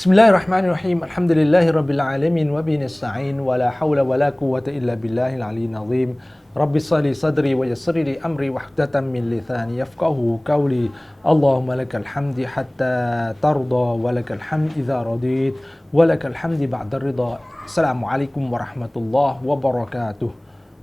بسم الله الرحمن الرحيم الحمد لله رب العالمين وبه نستعين ولا حول ولا قوة إلا بالله العلي العظيم رب صل صدري ويسر لي أمري واحدة من لساني يفقه قولي اللهم لك الحمد حتى ترضى ولك الحمد إذا رضيت ولك الحمد بعد الرضا السلام عليكم ورحمة الله وبركاته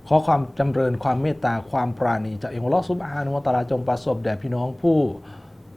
ขอความจำเริญความเมตตาความปราณีจากองค์อัลลอฮฺซุบฮานุวะตะอาลาจงประสบแด่พี่น้องผู้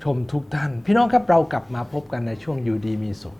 ชมทุกท่าน พี่น้องครับเรากลับมาพบกันในช่วงอยู่ดีมีสุข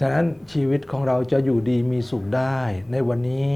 ฉะนั้นชีวิตของเราจะอยู่ดีมีสุขได้ในวันนี้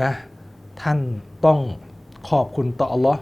นะท่านต้องขอบคุณต่ออัลลอฮ์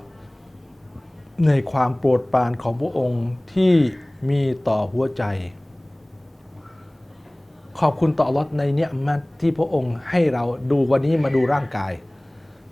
ในความโปรดปรานของพระองค์ที่มีต่อหัวใจ ขอบคุณต่ออัลลอฮ์ในเนี่ยมัตที่พระองค์ให้เราดูวันนี้มาดูร่างกาย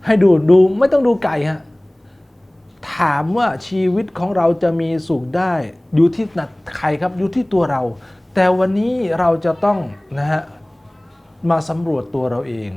ให้ดูดูไม่ต้องดูไก่ฮะ ถามว่าชีวิตของเราจะมีสุขได้ อยู่ที่นัดใครครับอยู่ที่ตัวเรา แต่วันนี้เราจะต้องนะฮะมาสำรวจตัวเราเอง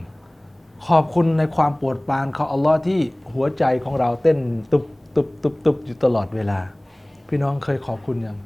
ขอบคุณในความปรดปานของอัลลอฮ์ที่หัวใจของเราเต้นตุบตุบตุบตุบอยู่ตลอดเวลา พี่น้องเคยขอบคุณยัง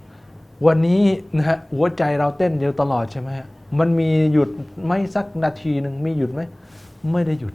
วันนี้นะฮะหัวใจเราเต้นอยู่ตลอดใช่ไหมฮะมันมีหยุดไม่สักนาทีหนึ่งมีหยุดไหมไม่ได้หยุด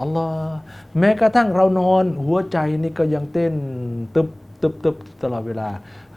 อัลลอฮ์แม้กระทั่งเรานอน หัวใจนี่ก็ยังเต้นตึบตึบตึบตลอดเวลา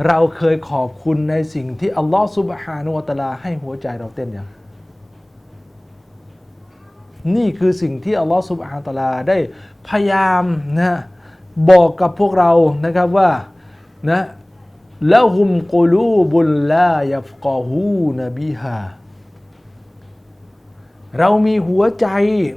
เราเคยขอบคุณในสิ่งที่อัลลอฮ์ซุบฮานุวะตะอาลาให้หัวใจเราเต้นยังนี่คือสิ่งที่อัลลอฮ์ซุบฮานะฮูวะตาลาได้พยายามนะบอกกับพวกเรานะครับว่านะละหุมกูลูบุลลายฟกอฮูนบิฮา เรามีหัวใจ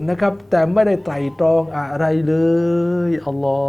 นะครับ แต่ไม่ได้ไตร่ตรองอะไรเลยอัลลอ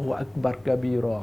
ฮฺอักบัรกะบีรอ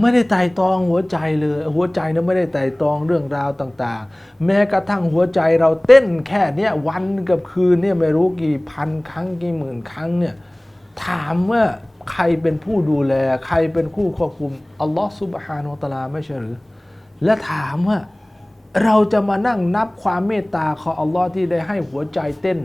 ไม่ได้ไต่ตรองหัวใจเลย หัวใจนั้นไม่ได้ไต่ตรองเรื่องราวต่าง ๆ แม้กระทั่งหัวใจเราเต้นแค่เนี้ยวันกับคืนเนี่ยไม่รู้กี่พันครั้งกี่หมื่นครั้งเนี่ยถามว่าใครเป็นผู้ดูแล ใครเป็นผู้ควบคุมอัลลอฮฺซุบฮานาอัลลอฮฺไม่ใช่หรือ และถามว่า เราจะมานั่งนับความเมตตาของอัลลอฮ์ที่ได้ให้หัวใจเต้น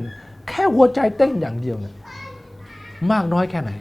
แค่หัวใจเต้นอย่างเดียวเนี่ยมากน้อยแค่ไหน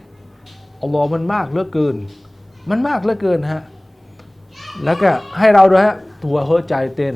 อัลลอฮ์มันมากเหลือเกิน มันมากเหลือเกินฮะแล้วก็ให้เราด้วยฮะตัวหัวใจเต้น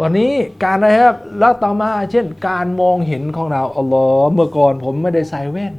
วันนี้การอะไรครับแล้วต่อมาเช่นการมองเห็นของเราอัลลอฮ์เมื่อก่อนผมไม่ได้ใส่แว่น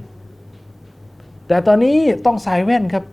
แต่ตอนนี้ต้องใส่แว่นครับ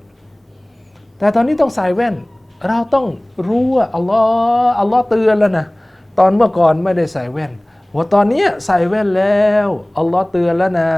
แต่ตอนนี้ต้องใส่แว่น เราต้องรู้ว่าอัลลอฮ์อัลลอฮ์เตือนแล้วนะตอนเมื่อก่อนไม่ได้ใส่แว่นว่าตอนนี้ใส่แว่นแล้วอัลลอฮ์เตือนแล้วนะ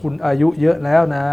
คุณอายุเยอะแล้วนะ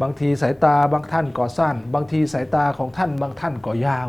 บางทีสายตาบางท่านก็สั้น บางทีสายตาของท่านบางท่านก็ยาว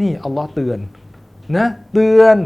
นี่อัลลอฮ์เตือนนะเตือน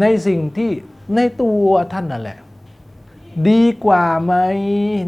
ในสิ่งที่ในตัวท่านนั่นแหละ ดีกว่าไหม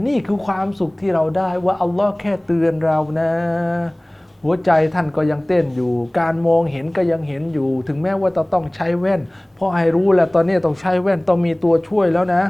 นี่คือความสุขที่เราได้ว่าอัลลอฮ์แค่เตือนเรานะ หัวใจท่านก็ยังเต้นอยู่ การมองเห็นก็ยังเห็นอยู่ ถึงแม้ว่าจะต้องใช้แว่น เพราะให้รู้แล้วตอนนี้ต้องใช้แว่นต้องมีตัวช่วยแล้วนะ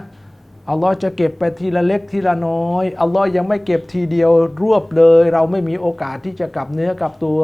อัลลอฮ์จะเก็บไปทีละเล็กทีละน้อยอัลลอฮ์ยังไม่เก็บทีเดียวรวบเลย เราไม่มีโอกาสที่จะกลับเนื้อกลับตัว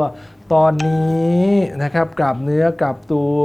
ตอนนี้นะครับ กลับเนื้อกลับตัว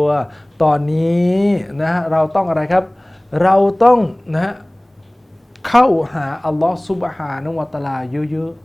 ตอนนี้นะเราต้องอะไรครับ เราต้องนะเข้าหาอัลลอฮ์ซุบฮานะวะตะลาเยอะๆ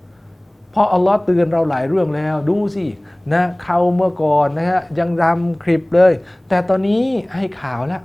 เพราะอัลลอฮ์เตือนเราหลายเรื่องแล้ว ดูสินะเขาเมื่อก่อนนะฮะยังดำคลิปเลย แต่ตอนนี้ให้ขาวแล้ว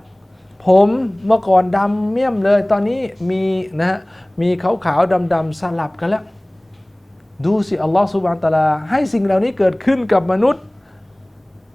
ผมเมื่อก่อนดำเมี่ยมเลย ตอนนี้มีนะฮะมีขาวขาวดำดำสลับกันแล้ว ดูสิอัลลอฮ์สุบานตะลา ให้สิ่งเหล่านี้เกิดขึ้นกับมนุษย์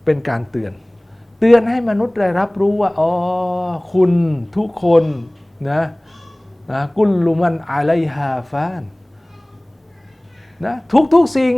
เป็นการเตือน เตือนให้มนุษย์ได้รับรู้ว่าอ๋อคุณทุกคนนะนะกุลลุมันอาไลฮาฟาน นะทุกๆสิ่ง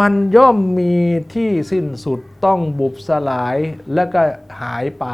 มันย่อมมีที่สิ้นสุดต้องบุบสลายและก็หายไป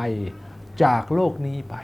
จากโลกนี้ไป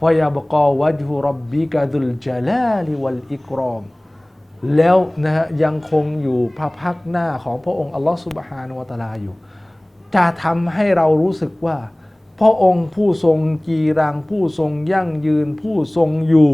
ฟยาบกอวัจฮุรับบิกะดุลจาลาลิวัลอิกรอม แล้วนะฮะยังคงอยู่พระพักหน้าของพระองค์อัลลอฮฺสุบฮานวตะอาลาอยู่ จะทำให้เรารู้สึกว่า พระองค์ผู้ทรงกีรังผู้ทรงยั่งยืนผู้ทรงอยู่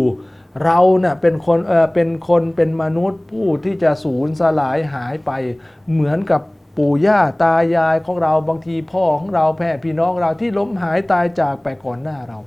เราเนะ่ะเป็นคนเออเป็นคนเป็นมนุษย์ผู้ที่จะสูญสลายหายไป เหมือนกับปู่ย่าตายายของเราบางทีพ่อของเราแพ่พี่น้องเราที่ล้มหายตายจากไปก่อนหน้าเรา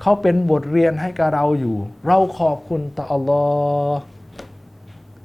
เขาเป็นบทเรียนให้กับเราอยู่ เราขอบคุณต่ออัลลอฮ์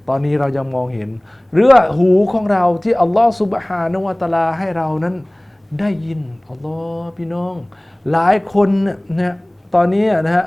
ตอนนี้เรายังมองเห็นหรือหูของเราที่อัลลอฮฺสุบฮานวะตลาให้เรานั้นได้ยินอัลลอฮ์พี่น้อง หลายคนเนี่ยตอนนี้นะฮะ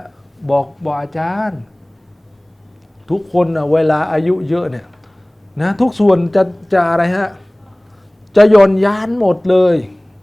บอกบอกอาจารย์ ทุกคนเวลาอายุเยอะเนี่ยนะทุกส่วนจะจะอะไรฮะจะโยนยานหมดเลย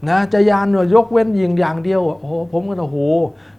นะจะยานเนี่ยยกเว้นยิงอย่างเดียวโอ้โหผมก็โอ้โห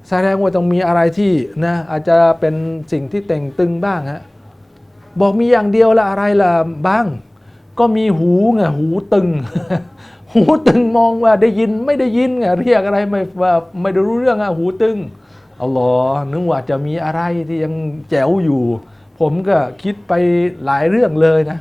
แสดงว่าต้องมีอะไรที่นะอาจจะเป็นสิ่งที่แต่งตึงบ้างฮะบอกมีอย่างเดียวละอะไรละบ้าง ก็มีหูไงหูตึง หูตึงมองว่าได้ยินไม่ได้ยินไงเรียกอะไรไม่ว่าไม่ได้รู้เรื่องอะหูตึงอาหรอนึกว่าจะมีอะไรที่ยังแจ๋วอยู่ ผมก็คิดไปหลายเรื่องเลยนะ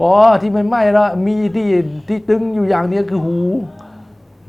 อ๋อที่ไม่ไหม้แล้วมีที่ที่ตึงอยู่อย่างเดียวคือหู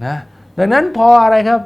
นะดังนั้นพออะไรครับ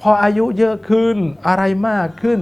พออายุเยอะขึ้นอะไรมากขึ้น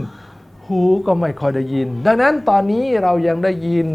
หูก็ไม่ค่อยได้ยิน ดังนั้นตอนนี้เรายังได้ยิน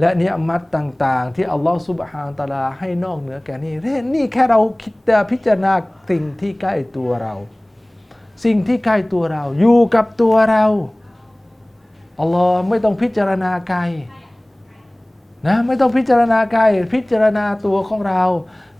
และเนียมัดต่างๆ ที่อัลลอฮฺซุบฮานตะอาลาให้นอกเหนือแก่นี้เนี่แค่เราคิดแต่พิจารณาสิ่งที่ใกล้ตัวเรา สิ่งที่ใกล้ตัวเราอยู่กับตัวเรา อัลลอฮ์ไม่ต้องพิจารณาไกลนะไม่ต้องพิจารณาไกลพิจารณาตัวของเรา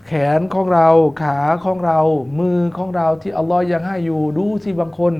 แขนของเราขาของเรา มือของเราที่อัลลอฮ์ยังให้อยู่ดูสิบางคน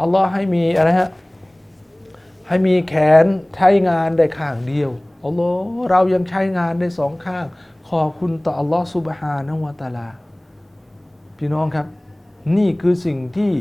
อัลลอฮ์ให้มีอะไรฮะให้มีแขนใช้งานได้ข้างเดียวอัลลอฮ์เรายังใช้งานได้สองข้าง ขอบคุณต่ออัลลอฮ์ซุบฮานะวะตาลา พี่น้องครับ นี่คือสิ่งที่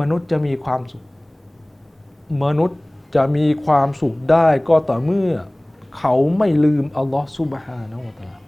มนุษย์จะมีความสุข มนุษย์จะมีความสุขได้ก็ต่อเมื่อ เขาไม่ลืมอัลลอฮ์ซุบฮานะวะตะอาลา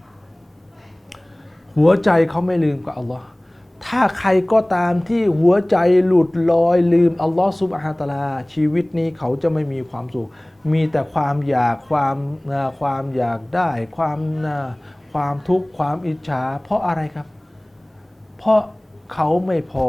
หัวใจเขาไม่ลืมกับอัลลอฮ์ถ้าใครก็ตามที่หัวใจหลุดลอยลืมอัลลอฮ์ซุบฮานะตะอาลา ชีวิตนี้เขาจะไม่มีความสุข มีแต่ความอยากความความอยากได้ ความความทุกข์ความอิจฉา เพราะอะไรครับ เพราะเขาไม่พอ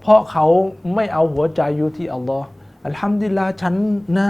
เพราะเขาไม่เอาหัวใจอยู่ที่อัลลอฮ์ อัลฮัมดุลิลลาฉันนะ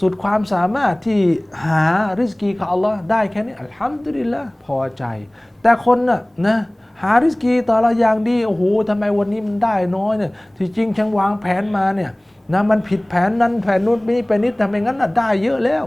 สุดความสามารถที่หาริสกีของอัลลอฮ์ได้แค่นี้อัลฮัมดุลิลละพอใจ แต่คนน่ะนะหาริสกีแต่ละอย่างดีโอ้โหทำไมวันนี้มันได้น้อยเนี่ยที่จริงฉันวางแผนมาเนี่ยนะมันผิดแผนนั้นแผนนู้นนี่ไปนิดทำไมงั้นน่ะได้เยอะแล้ว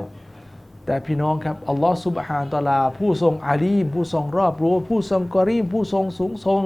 แต่พี่น้องครับอัลลอฮ์ซุบฮานตะอาลา ผู้ทรงอาลีม ผู้ทรงรอบรู้ ผู้ทรงกรีมผู้ทรงสูงทรง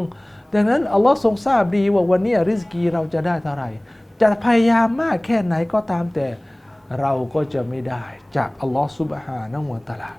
ดังนั้นอัลลอฮ์ทรงทราบดีว่าวันนี้ริสกีเราจะได้เท่าไหร่ จะพยายามมากแค่ไหนก็ตามแต่เราก็จะไม่ได้จากอัลลอฮ์ซุบฮานะฮูวตะอาลา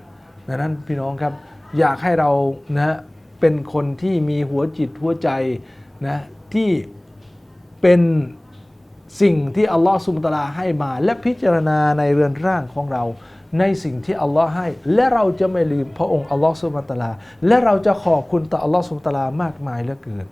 ดังนั้นพี่น้องครับอยากให้เรานะเป็นคนที่มีหัวจิตหัวใจนะที่เป็นสิ่งที่อัลลอฮ์ซุบฮานะฮูวะตะอาลาให้มา และพิจารณาในเรือนร่างของเรา ในสิ่งที่อัลลอฮ์ให้ และเราจะไม่ลืมพระองค์อัลลอฮ์ซุบฮานะฮูวะตะอาลา และเราจะขอบคุณต่ออัลลอฮ์ซุบฮานะฮูวะตะอาลามากมายเหลือเกิน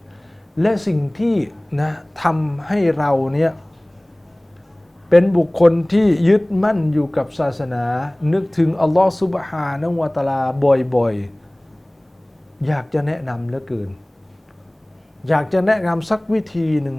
และสิ่งที่นะทำให้เราเนี่ยเป็นบุคคลที่ยึดมั่นอยู่กับศาสนา นึกถึงอัลลอฮ์ซุบฮานะวะตาลาบ่อยๆ อยากจะแนะนำเหลือเกิน อยากจะแนะนำสักวิธีหนึ่ง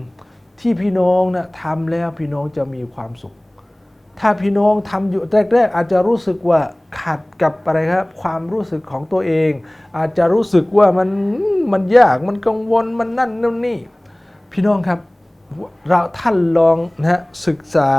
ที่พี่น้องนะทำแล้วพี่น้องจะมีความสุข ถ้าพี่น้องทำอยู่แรก ๆ อาจจะรู้สึกว่าขัดกับอะไรครับ ความรู้สึกของตัวเอง อาจจะรู้สึกว่ามันมันยากมันกังวลมันนั่นนู่นนี่ พี่น้องครับเราท่านลองนะศึกษา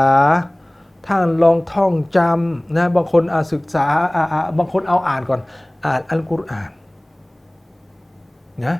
ท่านลองท่องจำนะบางคนอาศึกษาอาอ่าบางคนเอาอ่านก่อน อ่านอัลกุรอานนะ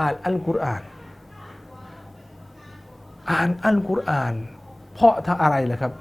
อ่านอัลกุรอาน อ่านอัลกุรอาน เพราะถ้าอะไรล่ะครับ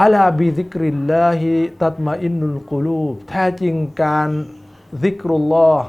อัลาบิซิกริลลาฮิตัตมาอินนุลกุลูบแท้จริงการซิกรุลลอฮ์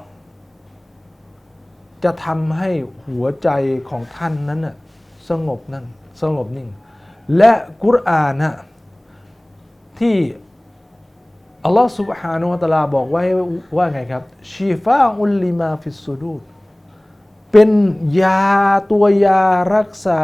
จะทำให้หัวใจของท่านนั้นน่ะสงบนั่นสงบนิ่ง และกุรอานน่ะที่อัลลอฮฺ سبحانه และ تعالى บอกไว้ว่าไงครับชีฟาอุลลิมาฟิสซูดูดเป็นยาตัวยารักษา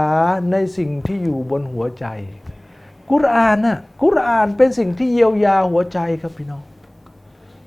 ในสิ่งที่อยู่บนหัวใจ กุรอานน่ะกุรอานเป็นสิ่งที่เยียวยาหัวใจครับพี่น้อง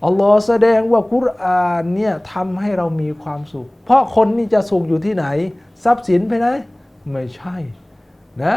อัลลอฮ์แสดงว่ากุรอานเนี่ยทำให้เรามีความสุข เพราะคนนี่จะสุขอยู่ที่ไหน ทรัพย์สินไปไหนไม่ใช่นะ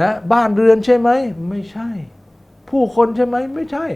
นะบ้านเรือนใช่ไหมไม่ใช่ ผู้คนใช่ไหมไม่ใช่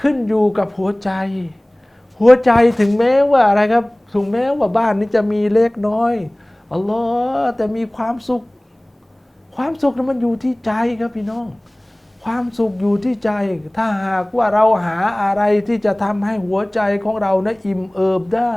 ขึ้นอยู่กับหัวใจ หัวใจถึงแม้ว่าอะไรครับถึงแม้ว่าบ้านนี้จะมีเล็กน้อยอัลลอฮ์แต่มีความสุข ความสุขนั้นมันอยู่ที่ใจครับพี่น้อง ความสุขอยู่ที่ใจ ถ้าหากว่าเราหาอะไรที่จะทำให้หัวใจของเรานะอิ่มเอิบได้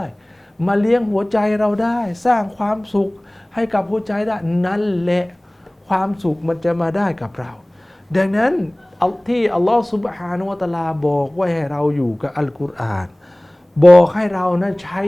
มาเลี้ยงหัวใจเราได้ สร้างความสุขให้กับหัวใจได้นั่นแหละความสุขมันจะมาได้กับเรา ดังนั้นเอาที่อัลลอฮฺสุบฮานุวะตาลาบอกว่าให้เราอยู่กับอัลกุรอาน บอกให้เรานะใช้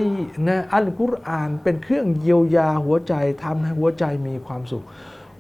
นะอัลกุรอานเป็นเครื่องเยียวยาหัวใจทำให้หัวใจมีความสุข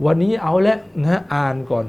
วันนี้เอาละนะอ่านก่อน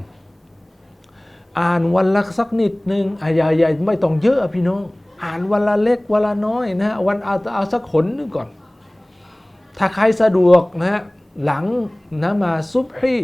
อ่านวันละสักนิดหนึ่งอะอย่าอย่ไม่ต้องเยอะพี่น้อง อ่านวันละเล็กวันละน้อยนะฮะวันเอาเอาสักขนหนึงก่อน ถ้าใครสะดวกนะฮะหลังนะมาซุบฮี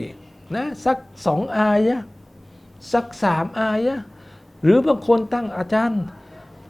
นะสักสองอายะสักสามอายะหรือบางคนตั้งอาจารย์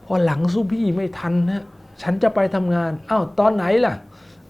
พอหลังซุบฮีไม่ทันนะฉันจะไปทำงานอ้าวตอนไหนล่ะ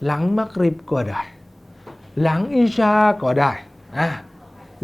หลังมักริบก็ได้ หลังอิชาก็ได้อะ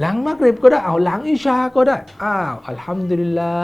หลังมักริบก็ได้เอาหลังอิชาก็ได้อ้าวอัลฮัมดุลิลลา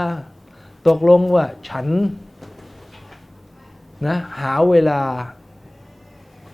ตกลงว่าฉันนะหาเวลา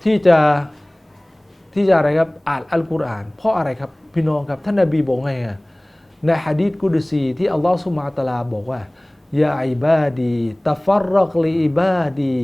ที่จะที่จะอะไรครับอ่านอัลกุรอาน เพราะอะไรครับพี่น้องครับ ท่านนบีบอกไงอะในฮะดีษกุดซีที่อัลลอฮฺสุบฮาตลาบอกว่ายาอิบาดีตัฟรรักลีอิบาดี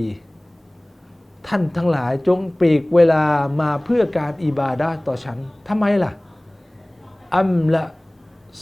ท่านทั้งหลายจงปลีกเวลามาเพื่อการอิบาดาต่อฉันทำไมล่ะอัมละ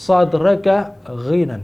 ซาดรกะกีนัน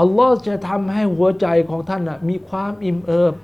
อัลลอฮ์จะทำให้หัวใจของท่านนะมีความอิ่มเอิบ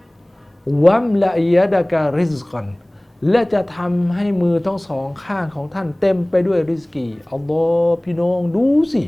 วัมละอียดะกะริซกันและจะทำให้มือทั้งสองข้างของท่านเต็มไปด้วยริสกีอัลลอฮ์พี่น้องดูสิ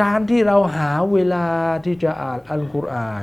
การที่เราหาเวลาที่จะอ่านอัลกุรอาน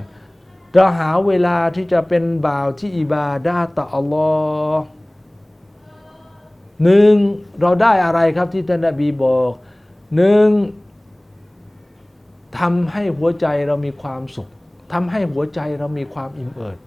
เราหาเวลาที่จะเป็นบ่าวที่อิบาดาต่ออัลลอฮ์หนึ่งเราได้อะไรครับที่ท่านนบีบอกหนึ่งทำให้หัวใจเรามีความสุขทำให้หัวใจเรามีความอิ่มเอิบ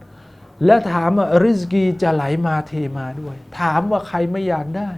และถามว่าริสกีจะไหลมาเทมาด้วย ถามว่าใครไม่อยากได้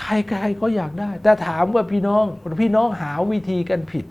ใครใครก็อยากได้ แต่ถามว่าพี่น้องพี่น้องหาวิธีกันผิด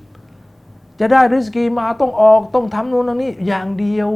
จะได้ริสกีมาต้องออกต้องทำโน่นทำนี่อย่างเดียว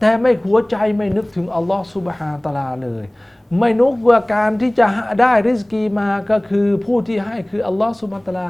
แต่ไม่หัวใจไม่นึกถึงอัลลอฮ์สุบฮานตะอาลาเลย ไม่นึกว่าการที่จะหาได้ริสกีมาก็คือผู้ที่ให้คืออัลลอฮ์สุบฮานตะอาลา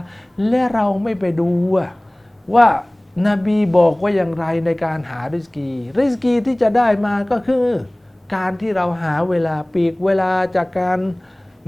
และเราไม่ไปดูว่าว่านบีบอกว่าอย่างไรในการหาริสกี ริสกีที่จะได้มาก็คือการที่เราหาเวลาปีกเวลาจากการ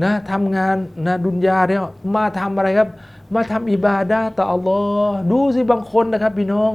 นะทำงานนะดุนยาเนี่ยมาทำอะไรครับ มาทำอิบาดาต่ออัลลอฮ์ดูสิบางคนนะครับพี่น้อง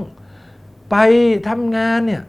ไปทำงานเนี่ย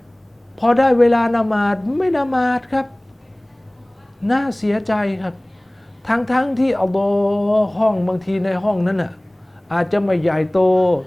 พอได้เวลานามาดไม่นามาดครับ น่าเสียใจครับ ทั้งทั้งที่อัลลอฮ์ห้องบางทีในห้องนั้นน่ะอาจจะไม่ใหญ่โต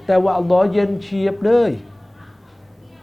แต่ว่าอัลลอฮ์เย็นเฉียบเลย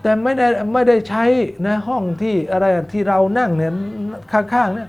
แต่ไม่ได้ไม่ได้ใช้นะห้องที่อะไรที่เรานั่งเนี่ยข้างๆเนี่ย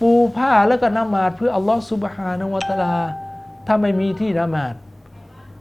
ปูผ้าแล้วก็นมาดเพื่ออัลลอฮ์สุบฮานาวะตะอาลา ถ้าไม่มีที่นมาด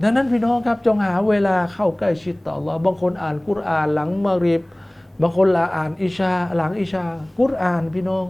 ดังนั้นพี่น้องครับจงหาเวลาเข้าใกล้ชิดต่ออัลลอฮ์บางคนอ่านกุรอานหลังมะริบบางคนละอ่านอิชา หลังอิชา กุรอานพี่น้อง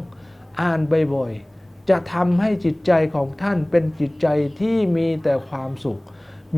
อ่านบ่อยๆจะทำให้จิตใจของท่านเป็นจิตใจที่มีแต่ความสุข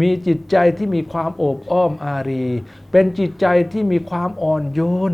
มีจิตใจที่มีความโอบอ้อมอารี เป็นจิตใจที่มีความอ่อนโยน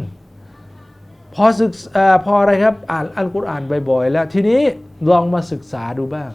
พอศึกษาพออะไรครับอ่านอัลกุรอานบ่อยๆแล้ว ทีนี้ลองมาศึกษาดูบ้าง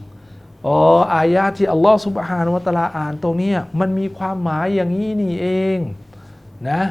อ๋ออายาที่อัลลอฮฺสุบฮานาวตะอาลาอ่านตรงนี้มันมีความหมายอย่างนี้นี่เองนะ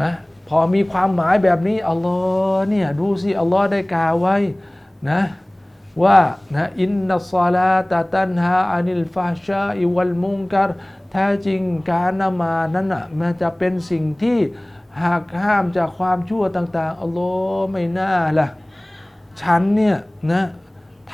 นะพอมีความหมายแบบนี้อัลลอฮ์เนี่ยดูสิอัลลอฮ์ได้กล่าวไว้นะว่านะอินนัสซาลาตะตันฮาอานิลฟาชาอิวัลมุงการแท้จริงการนมานั้นอะมันจะเป็นสิ่งที่หากห้ามจากความชั่วต่าง ๆอัลลอฮ์ไม่น่าล่ะฉันเนี่ยนะ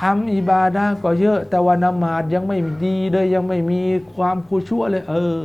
ทำอิบาดาก็เยอะ แต่ว่านมาดยังไม่ดีเลยยังไม่มีความคูชั่วเลย เออ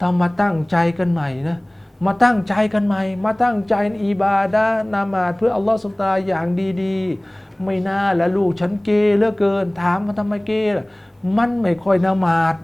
ต้องมาตั้งใจกันใหม่นะมาตั้งใจกันใหม่ มาตั้งใจในอิบาดานามาดเพื่ออัลลอฮฺสุตาอย่างดีๆ ไม่น่าและลูกฉันเกเลือเกิน ถามมาทำไมเกล่ะมันไม่ค่อยนามาด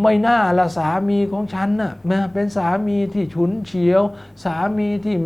ไม่น่าละสามีของฉันน่ะนะเป็นสามีที่ฉุนเฉียว สามีที่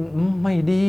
ไม่ดี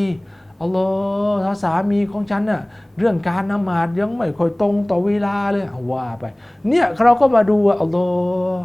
อัลลอฮ์ถ้าสามีของฉันน่ะเรื่องการนมาดยังไม่ค่อยตรงต่อเวลาเลยเอาว่าไป เนี่ยเราก็มาดูว่าอัลลอฮ์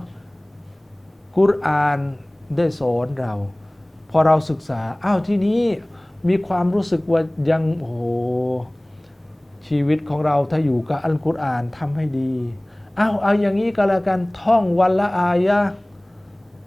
กุรอานได้สอนเรา พอเราศึกษาอ้าวที่นี้มีความรู้สึกว่ายังโอ้โหชีวิตของเราถ้าอยู่กับอัลกุรอานทำให้ดีอ้าวเอาอย่างนี้ก็แล้วกันท่องวันละอายะ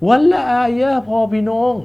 วันละอายะพอพี่น้อง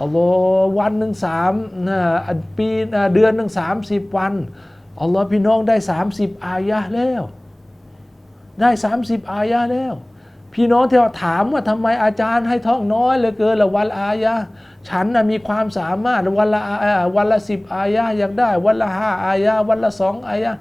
อัลลอฮ์วันหนึ่งสามนปีเดือนหนึ่งสามสิบวันอัลลอฮ์พี่น้องได้สามสิบอายะแล้ว ได้สามสิบอายะแล้ว พี่น้องที่เราถามว่าทำไมอาจารย์ให้ท่องน้อยเหลือเกินละวันอายะฉันนะมีความสามารถวันละวันละสิบอายะอยากได้ วันละห้าอายะวันละสองอายะ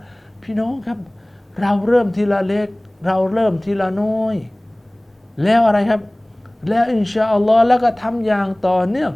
พี่น้องครับ เราเริ่มทีละเล็ก เราเริ่มทีละน้อย แล้วอะไรครับ แล้วอินชาอัลลอฮ์แล้วก็ทำอย่างต่อเนื่อง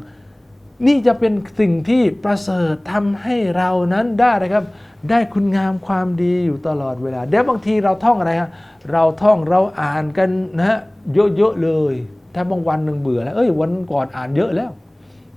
นี่จะเป็นสิ่งที่ประเสริฐทำให้เรานั้นได้นะครับ ได้คุณงามความดีอยู่ตลอดเวลาเดี๋ยวบางทีเราท่องอะไรฮะเราท่องเราอ่านกันนะฮะเยอะๆเลย ถ้าบางวันหนึ่งเบื่อแล้วเอ้ยวันก่อนอ่านเยอะแล้ว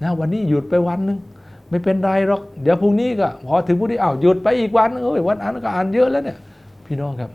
นะวันนี้หยุดไปวันหนึ่งไม่เป็นไรหรอก เดี๋ยวพรุ่งนี้ก็พอถึงพรุ่งนี้อ้าวหยุดไปอีกวันเอ้ยวันอ่านก็อ่านเยอะแล้วเนี่ย พี่น้องครับ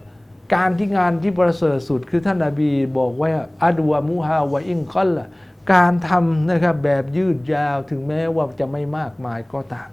การที่งานที่ประเสริฐสุดคือท่านนาบีบอกว่าอัดวมุฮาวะอิงคอลละการทำนะครับแบบยืดยาวถึงแม้ว่าจะไม่มากมายก็ตาม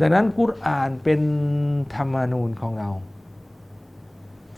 ดังนั้นกุรอานเป็นธรรมนูญของเรา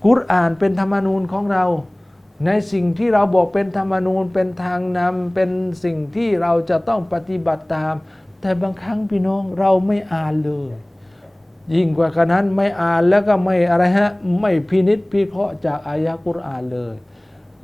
กุรอานเป็นธรรมนูญของเรา ในสิ่งที่เราบอกเป็นธรรมนูญเป็นทางนำเป็นสิ่งที่เราจะต้องปฏิบัติตาม แต่บางครั้งพี่น้องเราไม่อ่านเลย ยิ่งกว่านั้นไม่อ่านแล้วก็ไม่อะไรฮะไม่พินิษพิเคราะห์จากอายะกุรอานเลย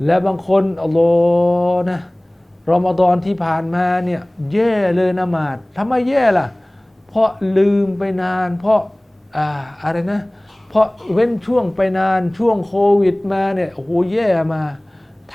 และบางคนอัลลอฮ์นะรอมฎอนที่ผ่านมาเนี่ยแย่เลยนะมาดทำไมแย่ล่ะ เพราะลืมไปนาน เพราะอ่าอะไรนะ เพราะเว้นช่วงไปนานช่วงโควิดมาเนี่ยโอ้โหแย่มา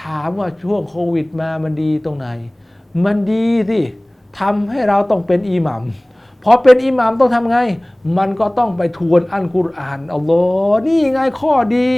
ถามว่าช่วงโควิดมามันดีตรงไหน มันดีที่ทำให้เราต้องเป็นอิหมัม พอเป็นอิหมัมต้องทำไง มันก็ต้องไปทวนอันกุรอานอัลลอฮ์นี่ไงข้อดี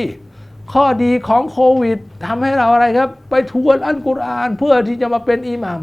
ข้อดีของโควิดทำให้เราอะไรครับ ไปทวนอันกุรอานเพื่อที่จะมาเป็นอิหมัม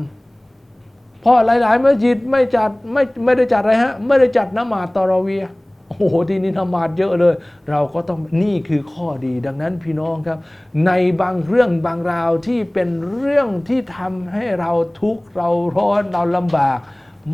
เพราะหลาย ๆ มัสยิดไม่จัดไม่ไม่ได้จัดอะไรฮะไม่ได้จัดนมาตตอรอเวียโอ้โหที่นี้นมาดเยอะเลย เราก็ต้องนี่คือข้อดีดังนั้นพี่น้องครับ ในบางเรื่องบางราวที่เป็นเรื่องที่ทำให้เราทุกข์เราร้อนเราลำบาก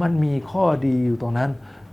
มันมีข้อดีอยู่ตรงนั้น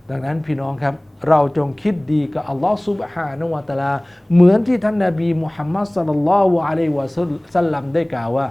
ดังนั้นพี่น้องครับ เราจงคิดดีกับอัลลอฮ์ซุบฮานะวะตะอาลา เหมือนที่ท่านนบีมุฮัมมัดสัลลัลลอฮุอะลัยฮิวะสัลลัมได้กล่าวว่า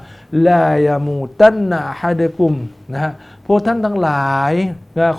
ลายามูตันนะฮะดกุมนะฮะพวกท่านทั้งหลาย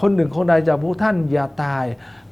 คนหนึ่งคนใดจากพวกท่านอย่าตาย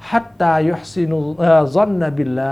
ฮัตตายุฮซินุซอนนบิลลา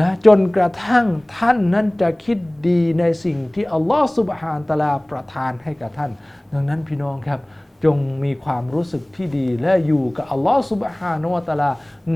นะจนกระทั่งท่านนั้นจะคิดดีในสิ่งที่อัลลอฮ์สุบฮานตะลาประทานให้กับท่าน ดังนั้นพี่น้องครับ จงมีความรู้สึกที่ดี และอยู่กับอัลลอฮ์สุบฮานวตาลา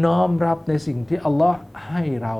น้อมรับในสิ่งที่อัลลอฮ์ให้เรา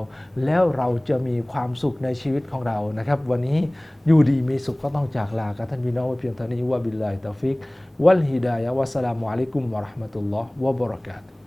แล้วเราจะมีความสุขในชีวิตของเรานะครับ วันนี้อยู่ดีมีสุขก็ต้องจากลากับท่านพี่น้องเพียงเท่านี้ว่าบิลลาฮิตาฟิก วัลฮิดายะวัสสลามุอะลัยกุมวะราะห์มะตุลลอฮ์วะบะเราะกาตุ